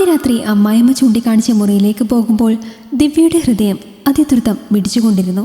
ആദ്യ രാത്രി അമ്മായിമ്മ ചൂണ്ടിക്കാണിച്ച മുറിയിലേക്ക് പോകുമ്പോൾ ദിവ്യയുടെ ഹൃദയം അതിദ്രുതം മിടിച്ചുകൊണ്ടിരുന്നു.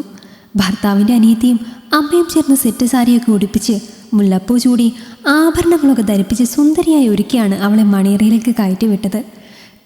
ഭർത്താവിന്റെ അനിയത്തിയും അമ്മയും ചേർന്ന് സെറ്റ് സാരിയൊക്കെ ഉടുപ്പിച്ച് മുല്ലപ്പൂ ചൂടി ആഭരണങ്ങളൊക്കെ ധരിപ്പിച്ച് സുന്ദരിയായി ഒരുക്കിയാണ് അവളെ മണിയറയിലേക്ക് കയറ്റിവിട്ടത്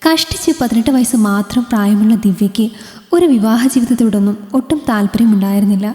കഷ്ടിച്ച് പതിനെട്ട് വയസ്സ് മാത്രം പ്രായമുള്ള ദിവ്യയ്ക്ക് ഒരു വിവാഹ ജീവിതത്തോടൊന്നും ഒട്ടും താല്പര്യമുണ്ടായിരുന്നില്ല.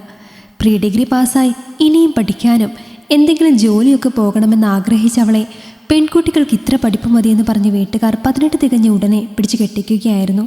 പ്രീ ഡിഗ്രി പാസ്സായി ഇനിയും പഠിക്കാനും എന്തെങ്കിലും ജോലിയൊക്കെ പോകണമെന്ന് ആഗ്രഹിച്ച അവളെ പെൺകുട്ടികൾക്ക് ഇത്ര പഠിപ്പ് മതിയെന്ന് പറഞ്ഞ് വീട്ടുകാർ പതിനെട്ട് തികഞ്ഞ ഉടനെ പിടിച്ചു കെട്ടിക്കുകയായിരുന്നു.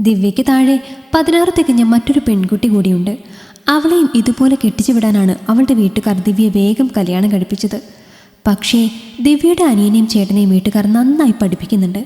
ദിവ്യയ്ക്ക് താഴെ പതിനാറ് തികഞ്ഞ മറ്റൊരു പെൺകുട്ടി കൂടിയുണ്ട്. അവളെയും ഇതുപോലെ കെട്ടിച്ചു വിടാനാണ് അവളുടെ വീട്ടുകാർ ദിവ്യയെ വേഗം കല്യാണം കഴിപ്പിച്ചത്. പക്ഷേ ദിവ്യയുടെ അനിയനെയും ചേട്ടനെയും വീട്ടുകാർ നന്നായി പഠിപ്പിക്കുന്നുണ്ട്.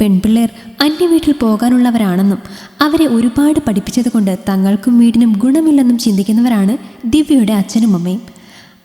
പെൺപിള്ളേർ അന്യവീട്ടിൽ പോകാനുള്ളവരാണെന്നും അവരെ ഒരുപാട് പഠിപ്പിച്ചതുകൊണ്ട് തങ്ങൾക്കും വീടിനും ഗുണമില്ലെന്നും ചിന്തിക്കുന്നവരാണ് ദിവ്യയുടെ അച്ഛനും അമ്മയും.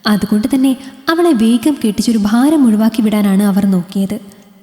അതുകൊണ്ട് തന്നെ അവളെ വേഗം കെട്ടിച്ചൊരു ഭാരം ഒഴിവാക്കി വിടാനാണ് അവർ നോക്കിയത്.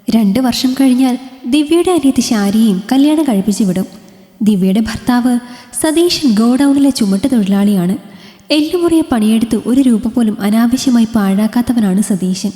രണ്ട് വർഷം കഴിഞ്ഞാൽ ദിവ്യയുടെ അനിയത്തി ശാരിയെയും കല്യാണം കഴിപ്പിച്ചു വിടും. ദിവ്യയുടെ ഭർത്താവ് സതീശൻ ഗോഡൌണിലെ ചുമട്ട് തൊഴിലാളിയാണ്. എല്ലുമുറിയെ പണിയെടുത്ത് ഒരു രൂപ പോലും അനാവശ്യമായി പാഴാക്കാത്തവനാണ് സതീശൻ.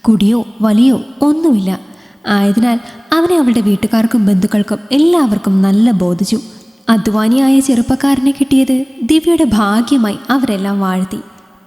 കുടിയോ വലിയോ ഒന്നുമില്ല. ആയതിനാൽ അവനെ അവളുടെ വീട്ടുകാർക്കും ബന്ധുക്കൾക്കും എല്ലാവർക്കും നല്ല ബോധിച്ചു. അധ്വാനിയായ ചെറുപ്പക്കാരനെ കിട്ടിയത് ദിവ്യയുടെ ഭാഗ്യമായി അവരെല്ലാം വാഴ്ത്തി.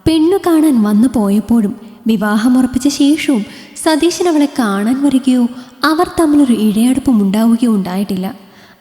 പെണ്ണു കാണാൻ വന്നു പോയപ്പോഴും വിവാഹമുറപ്പിച്ച ശേഷവും സതീശൻ അവളെ കാണാൻ വരികയോ അവർ തമ്മിലൊരു ഇഴയടുപ്പും ഉണ്ടാവുകയോ ഉണ്ടായിട്ടില്ല.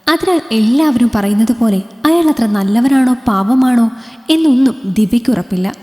അതിനാൽ എല്ലാവരും പറയുന്നത് പോലെ അയാൾ അത്ര നല്ലവനാണോ പാവമാണോ എന്നൊന്നും ദിവ്യയ്ക്ക് ഉറപ്പില്ല.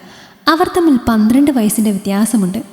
അവർ തമ്മിൽ പന്ത്രണ്ട് വയസ്സിന്റെ വ്യത്യാസമുണ്ട്.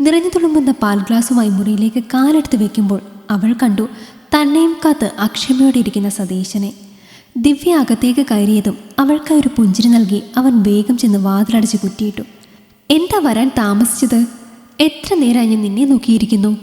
നിറഞ്ഞു തുളുമ്പുന്ന പാൽ ഗ്ലാസുമായി മുറിയിലേക്ക് കാലെടുത്ത് വെക്കുമ്പോൾ അവൾ കണ്ടു തന്നെയും കാത്ത് അക്ഷമയോടെ ഇരിക്കുന്ന സതീശനെ. ദിവ്യ അകത്തേക്ക് കയറിയതും അവൾക്ക് ഒരു പുഞ്ചിരി നൽകി അവൻ വേഗം ചെന്ന് വാതിലടച്ച് കുറ്റിയിട്ടു എന്താ വരാൻ താമസിച്ചത്? എത്ര നേരമായി ഞാൻ നിന്നെ നോക്കിയിരിക്കുന്നു?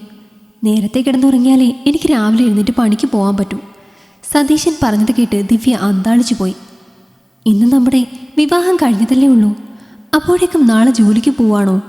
നേരത്തെ കിടന്നുറങ്ങിയാലേ എനിക്ക് രാവിലെ എഴുന്നേറ്റ് പണിക്ക് പോകാൻ പറ്റൂ. സതീശൻ പറഞ്ഞത് കേട്ട് ദിവ്യ അന്താളിച്ചു പോയി. ഇന്ന് നമ്മുടെ വിവാഹം കഴിഞ്ഞതല്ലേ ഉള്ളൂ? അപ്പോഴേക്കും നാളെ ജോലിക്ക് പോവാണോ?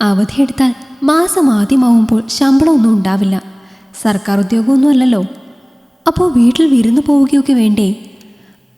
അവധിയെടുത്താൽ മാസം ആദ്യമാവുമ്പോൾ ശമ്പളമൊന്നും ഉണ്ടാവില്ല. സർക്കാർ ഉദ്യോഗമൊന്നും അല്ലല്ലോ. അപ്പോൾ വീട്ടിൽ വിരുന്നു പോവുകയൊക്കെ വേണ്ടേ?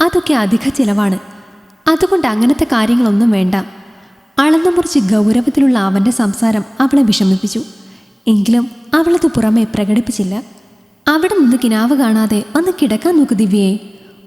അതൊക്കെ അധിക ചിലവാണ്. അതുകൊണ്ട് അങ്ങനത്തെ കാര്യങ്ങളൊന്നും വേണ്ട. അളന്നു മുറിച്ച് ഗൗരവത്തിലുള്ള അവന്റെ സംസാരം അവളെ വിഷമിപ്പിച്ചു. എങ്കിലും അവളത് പുറമെ പ്രകടിപ്പിച്ചില്ല. അവിടെ നിന്ന് കിനാവ് കാണാതെ ഒന്ന് കിടക്കാൻ നോക്ക് ദിവ്യയെ.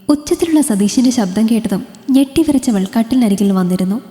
ഉച്ചത്തിലുള്ള സതീശിന്റെ ശബ്ദം കേട്ടതും ഞെട്ടി വിറച്ചവൾ കട്ടിലിനരികിൽ വന്നിരുന്നു.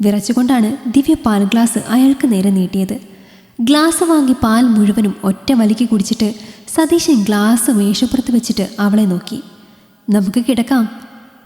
വിറച്ചുകൊണ്ടാണ് ദിവ്യ പാൽ ഗ്ലാസ് അയാൾക്ക് നേരെ നീട്ടിയത്. ഗ്ലാസ് വാങ്ങി പാൽ മുഴുവനും ഒറ്റ വലിക്ക് കുടിച്ചിട്ട് സതീശൻ ഗ്ലാസ് മേശപ്പുറത്ത് വെച്ചിട്ട് അവളെ നോക്കി. നമുക്ക് കിടക്കാം.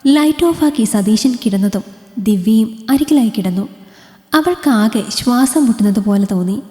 ലൈറ്റ് ഓഫാക്കി സതീശൻ കിടന്നതും ദിവ്യയും അരികിലായി കിടന്നു. അവൾക്കാകെ ശ്വാസം മുട്ടുന്നത് പോലെ തോന്നി.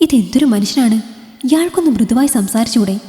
ഇതെന്തൊരു മനുഷ്യനാണ്? ഇയാൾക്കൊന്ന് മൃദുവായി സംസാരിച്ചൂടെ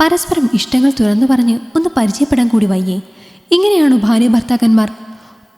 പരസ്പരം ഇഷ്ടങ്ങൾ തുറന്നു പറഞ്ഞ് ഒന്ന് പരിചയപ്പെടാൻ കൂടി വയ്യേ. ഇങ്ങനെയാണോ ഭാര്യ ഭർത്താക്കന്മാർ?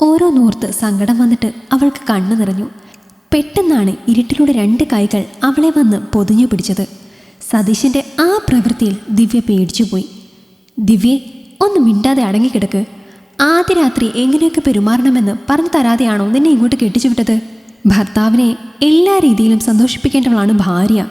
ഓരോന്നോർത്ത് സങ്കടം വന്നിട്ട് അവൾക്ക് കണ്ണു നിറഞ്ഞു. പെട്ടെന്നാണ് ഇരുട്ടിലൂടെ രണ്ട് കൈകൾ അവളെ വന്ന് പൊതിഞ്ഞു പിടിച്ചത്. സതീശന്റെ ആ പ്രവൃത്തിയിൽ ദിവ്യ പേടിച്ചുപോയി. ദിവ്യെ ഒന്ന് മിണ്ടാതെ അടങ്ങിക്കിടക്ക്. ആദ്യ രാത്രി എങ്ങനെയൊക്കെ പെരുമാറണമെന്ന് പറഞ്ഞു തരാതെയാണോ നിന്നെ ഇങ്ങോട്ട് കെട്ടിച്ചു വിട്ടത് ഭർത്താവിനെ എല്ലാ രീതിയിലും സന്തോഷിപ്പിക്കേണ്ടവളാണ് ഭാര്യ.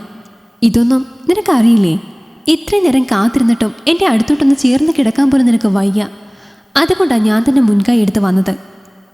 ഇതൊന്നും നിനക്കറിയില്ലേ? ഇത്രയും നേരം കാത്തിരുന്നിട്ടും എന്റെ അടുത്തോട്ടൊന്ന് ചേർന്ന് കിടക്കാൻ പോലും നിനക്ക് വയ്യ. അതുകൊണ്ടാണ് ഞാൻ തന്നെ മുൻകൈ എടുത്ത് വന്നത്.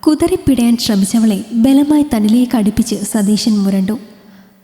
കുതറിപ്പിടയാൻ ശ്രമിച്ചവളെ ബലമായി തന്നിലേക്ക് അടുപ്പിച്ച് സതീശൻ മുരണ്ടു.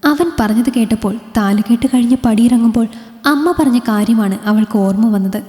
അവൻ പറഞ്ഞത് കേട്ടപ്പോൾ താലുകേട്ട് കഴിഞ്ഞ് പടിയിറങ്ങുമ്പോൾ അമ്മ പറഞ്ഞ കാര്യമാണ് അവൾക്ക് ഓർമ്മ വന്നത്.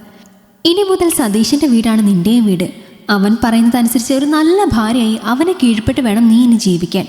ഇനി മുതൽ സതീശന്റെ വീടാണ് നിന്റെയും വീട്. അവൻ പറയുന്നതനുസരിച്ച് ഒരു നല്ല ഭാര്യയായി അവനെ കീഴ്പ്പെട്ട് വേണം നീ ഇനി ജീവിക്കാൻ.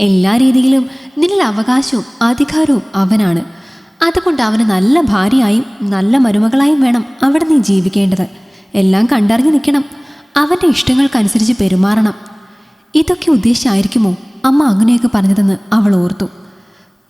എല്ലാ രീതിയിലും നിന്നിൽ അവകാശവും അധികാരവും അവനാണ്. അതുകൊണ്ട് അവന് നല്ല ഭാര്യയായും നല്ല മരുമകളായും വേണം അവിടെ നീ ജീവിക്കേണ്ടത്. എല്ലാം കണ്ടറിഞ്ഞു നിൽക്കണം. അവന്റെ ഇഷ്ടങ്ങൾക്കനുസരിച്ച് പെരുമാറണം. ഇതൊക്കെ ഉദ്ദേശിച്ചായിരിക്കുമോ അമ്മ അങ്ങനെയൊക്കെ പറഞ്ഞതെന്ന് അവൾ ഓർത്തു.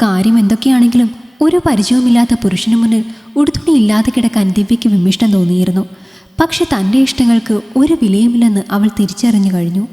കാര്യം എന്തൊക്കെയാണെങ്കിലും ഒരു പരിചയവുമില്ലാത്ത പുരുഷന് മുന്നിൽ ഉടുത്തുണി ഇല്ലാതെ കിടക്കാൻ ദിവ്യയ്ക്ക് വിമിഷ്ടം തോന്നിയിരുന്നു. പക്ഷെ തന്റെ ഇഷ്ടങ്ങൾക്ക് ഒരു വിലയുമില്ലെന്ന് അവൾ തിരിച്ചറിഞ്ഞു കഴിഞ്ഞു.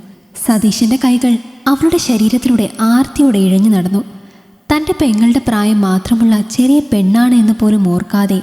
സതീശന്റെ കൈകൾ അവളുടെ ശരീരത്തിലൂടെ ആർത്തിയോടെ ഇഴഞ്ഞു നടന്നു. തന്റെ പെങ്ങളുടെ പ്രായം മാത്രമുള്ള ചെറിയ പെണ്ണാണ് എന്ന് പോലും ഓർക്കാതെ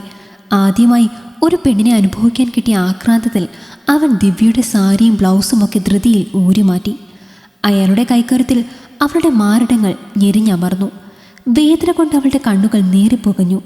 ആദ്യമായി ഒരു പെണ്ണിനെ അനുഭവിക്കാൻ കിട്ടിയ ആക്രാന്തത്തിൽ അവൻ ദിവ്യയുടെ സാരിയും ബ്ലൗസും ഒക്കെ ധൃതിയിൽ ഊരിമാറ്റി. അയാളുടെ കൈക്കരുത്തിൽ അവളുടെ മാറിടങ്ങൾ ഞെരിഞ്ഞമർന്നു. വേദന കൊണ്ട് അവളുടെ കണ്ണുകൾ നേറിപ്പുകഞ്ഞു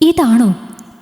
ഇതാണോ?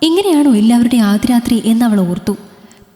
ഇങ്ങനെയാണോ എല്ലാവരുടെ ആദ്യരാത്രി എന്നവൾ ഓർത്തു.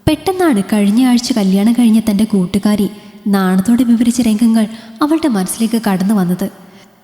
പെട്ടെന്നാണ് കഴിഞ്ഞ ആഴ്ച കല്യാണം കഴിഞ്ഞ തന്റെ കൂട്ടുകാരി നാണത്തോടെ വിവരിച്ച രംഗങ്ങൾ അവളുടെ മനസ്സിലേക്ക് കടന്നു വന്നത്.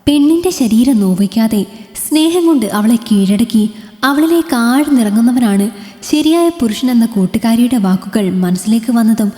പെണ്ണിന്റെ ശരീരം നോവിക്കാതെ സ്നേഹം കൊണ്ട് അവളെ കീഴടക്കി അവളിലേക്ക് ആഴ്ന്നിറങ്ങുന്നവനാണ് ശരിയായ പുരുഷനെന്ന കൂട്ടുകാരിയുടെ വാക്കുകൾ മനസ്സിലേക്ക് വന്നതും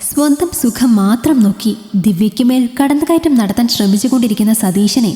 സ്വന്തം സുഖം മാത്രം നോക്കി ദിവ്യയ്ക്കുമേൽ കടന്നുകയറ്റം നടത്താൻ ശ്രമിച്ചുകൊണ്ടിരിക്കുന്ന സതീശനെ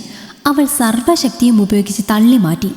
അവൾ സർവശക്തിയും ഉപയോഗിച്ച് തള്ളി മാറ്റി.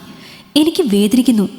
എനിക്ക് വേദനിക്കുന്നു.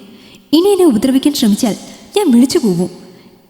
ഇനി എന്നെ ഉപദ്രവിക്കാൻ ശ്രമിച്ചാൽ ഞാൻ വിളിച്ചു പോവും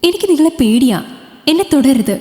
എനിക്ക് നിങ്ങളെ പേടിയാ. എന്നെ തുടരുത്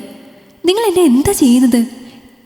നിങ്ങൾ എന്നെ എന്താ ചെയ്യുന്നത്?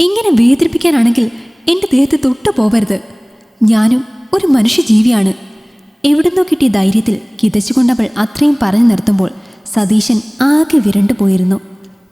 ഇങ്ങനെ വേദനിപ്പിക്കാനാണെങ്കിൽ എന്റെ ദേഹത്ത് തൊട്ടു പോകരുത് ഞാനും ഒരു മനുഷ്യജീവിയാണ്. എവിടുന്നോ കിട്ടിയ ധൈര്യത്തിൽ കിതച്ചുകൊണ്ടവൾ അത്രയും പറഞ്ഞു നിർത്തുമ്പോൾ സതീശൻ ആകെ വിരണ്ടു പോയിരുന്നു.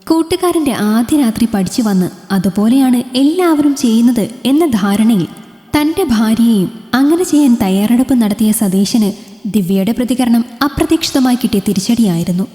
കൂട്ടുകാരന്റെ ആദ്യ രാത്രി പഠിച്ചു വന്ന് അതുപോലെയാണ് എല്ലാവരും ചെയ്യുന്നത് എന്ന ധാരണയിൽ തന്റെ ഭാര്യയെയും അങ്ങനെ ചെയ്യാൻ തയ്യാറെടുപ്പ് നടത്തിയ സതീശന് ദിവ്യയുടെ പ്രതികരണം അപ്രതീക്ഷിതമായി കിട്ടിയ തിരിച്ചടിയായിരുന്നു.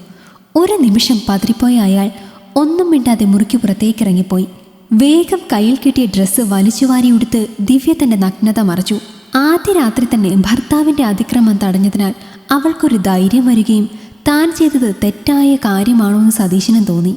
ഒരു നിമിഷം പതിരിപ്പോയ അയാൾ ഒന്നും മിണ്ടാതെ മുറിക്ക് പുറത്തേക്ക് ഇറങ്ങിപ്പോയി വേഗം കയ്യിൽ കിട്ടിയ ഡ്രസ്സ് വലിച്ചുവാരി ഉടുത്ത് ദിവ്യ തന്റെ നഗ്നത മറച്ചു. ആദ്യ രാത്രി തന്നെ ഭർത്താവിന്റെ അതിക്രമം തടഞ്ഞതിനാൽ അവൾക്കൊരു ധൈര്യം വരികയും താൻ ചെയ്തത് തെറ്റായ കാര്യമാണോ എന്ന് സതീശനും തോന്നി.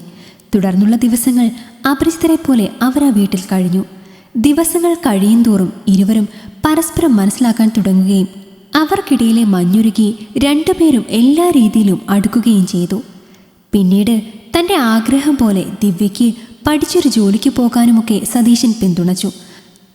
തുടർന്നുള്ള ദിവസങ്ങൾ അപരിചിതരെ പോലെ അവർ ആ വീട്ടിൽ കഴിഞ്ഞു. ദിവസങ്ങൾ കഴിയും തോറും ഇരുവരും പരസ്പരം മനസ്സിലാക്കാൻ തുടങ്ങുകയും അവർക്കിടയിലെ മഞ്ഞുരുകി രണ്ടുപേരും എല്ലാ രീതിയിലും അടുക്കുകയും ചെയ്തു. പിന്നീട് തന്റെ ആഗ്രഹം പോലെ ദിവ്യയ്ക്ക് പഠിച്ചൊരു ജോലിക്ക് പോകാനുമൊക്കെ സതീശൻ പിന്തുണച്ചു.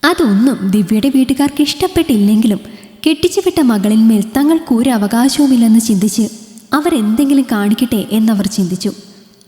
അതൊന്നും ദിവ്യയുടെ വീട്ടുകാർക്ക് ഇഷ്ടപ്പെട്ടില്ലെങ്കിലും കെട്ടിച്ചുവിട്ട മകളിന്മേൽ തങ്ങൾക്ക് ഒരു അവകാശവുമില്ലെന്ന് ചിന്തിച്ച് അവരെന്തെങ്കിലും കാണിക്കട്ടെ എന്നവർ ചിന്തിച്ചു.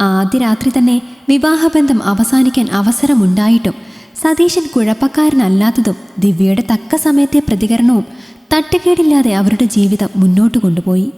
ആദ്യ രാത്രി തന്നെ വിവാഹബന്ധം അവസാനിക്കാൻ അവസരമുണ്ടായിട്ടും സതീശൻ കുഴപ്പക്കാരനല്ലാത്തതും ദിവ്യയുടെ തക്ക സമയത്തെ പ്രതികരണവും തട്ടുകേടില്ലാതെ അവരുടെ ജീവിതം മുന്നോട്ട് കൊണ്ടുപോയി.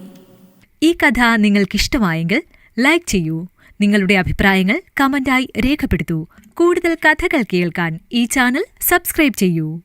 ഈ കഥ നിങ്ങൾക്കിഷ്ടമായെങ്കിൽ ലൈക്ക് ചെയ്യൂ. നിങ്ങളുടെ അഭിപ്രായങ്ങൾ കമന്റായി രേഖപ്പെടുത്തൂ. കൂടുതൽ കഥകൾ കേൾക്കാൻ ഈ ചാനൽ സബ്സ്ക്രൈബ് ചെയ്യൂ.